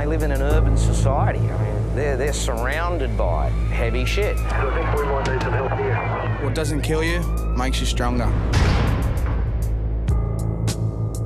they live in an urban society. I mean, they're, they're surrounded by heavy shit. I think we might need some help here. What doesn't kill you makes you stronger.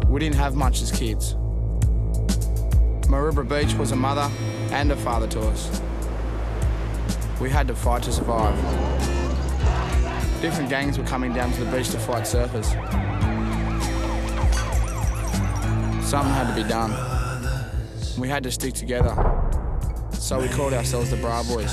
We didn't have much as kids. Maroubra Beach was a mother and a father to us. We had to fight to survive. Different gangs were coming down to the beach to fight surfers. Something had to be done. We had to stick together. So we called ourselves the Bra Boys.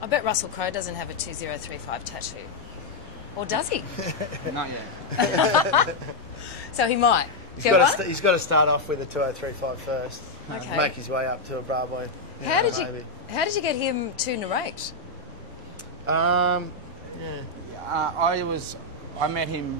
I bet Russell Crowe doesn't have a 2035 tattoo. Or does he? Not yet. So he might. He's Get got, to st- he's got to start off with a 2035 first. Okay. Make his way up to a Bravo. How did you. How did you get him to narrate? Um, Uh, I was, I met him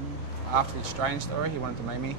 after the Strange story. He wanted to meet me,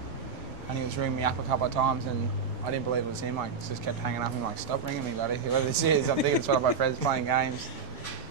and he was ringing me up a couple of times, and I didn't believe it was him. I just kept hanging up. I'm like, stop ringing me, buddy. Whoever this is, I'm thinking it's one of my friends playing games.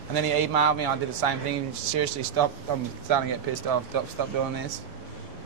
And then he emailed me. I did the same thing. He seriously, stop. I'm starting to get pissed off. Stop, stop doing this.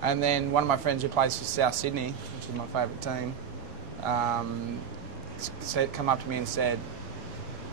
And then one of my friends who plays for South Sydney, which is my favourite team, um, said, come up to me and said,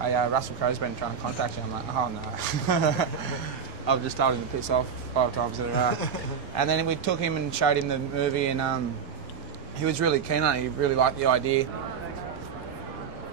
hey, uh, Russell Crowe's been trying to contact you. I'm like, oh no. I've just told him to piss off five times in a row. and then we took him and showed him the movie, and um, he was really keen on it. He really liked the idea.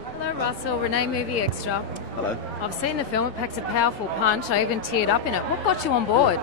Hello, Russell. Renee Movie Extra. Hello. I've seen the film. It packs a powerful punch. I even teared up in it. What got you on board?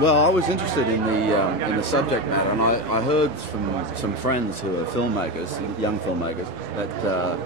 Well, I was interested in the um, in the subject matter, and I, I heard from some friends who are filmmakers, young filmmakers, that uh,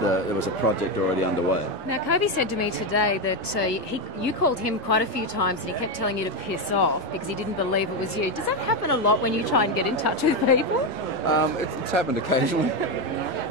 the, there was a project already underway. Now, Kobe said to me today that uh, he, you called him quite a few times and he kept telling you to piss off because he didn't believe it was you. Does that happen a lot when you try and get in touch with people? Um, it's, it's happened occasionally,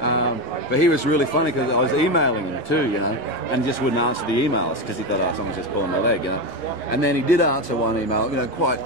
um, but he was really funny because I was emailing him too, you know, and he just wouldn't answer the emails because he thought, oh, someone's just pulling my leg, you know. And then he did answer one email, you know, quite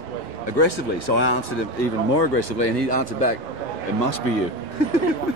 aggressively. So I answered him even more aggressively, and he answered back, "It must be you."